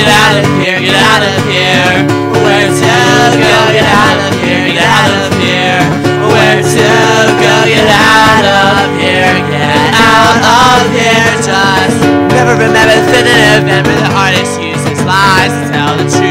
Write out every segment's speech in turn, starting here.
get out of here, get out of here. Where to go, get out of here, get out of here. Where to go, get out of here, get out of here. Just never remember the definitive, remember the artist uses lies to tell the truth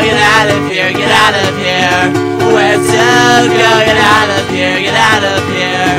Get out of here, get out of here. Where to go? Get out of here, get out of here.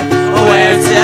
Where to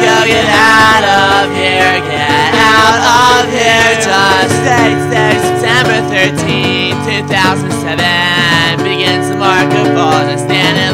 go? Get out of here, get out of here. Just stay, stay. September 13, 2007 begins the mark of balls. I stand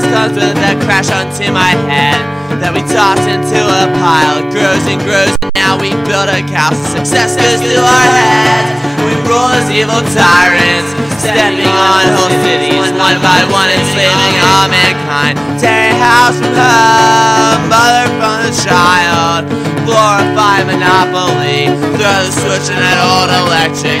comes with a crash onto my head. That we toss into a pile. It grows and grows, and now we build a house. Success goes to our heads. We rule as evil tyrants, stepping on whole cities, one by one, enslaving all mankind. Tearing house from home, mother from the child. Glorify monopoly, throw the switch in that old electric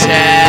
chair.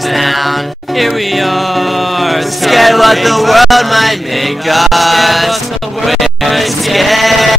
Breaks down. Here we are. Scared what the world might make us. We're scared.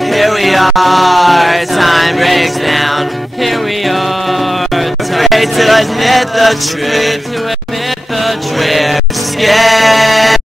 Here we are, time breaks down. Here we are. Afraid to admit the truth. To admit the truth. We're scared.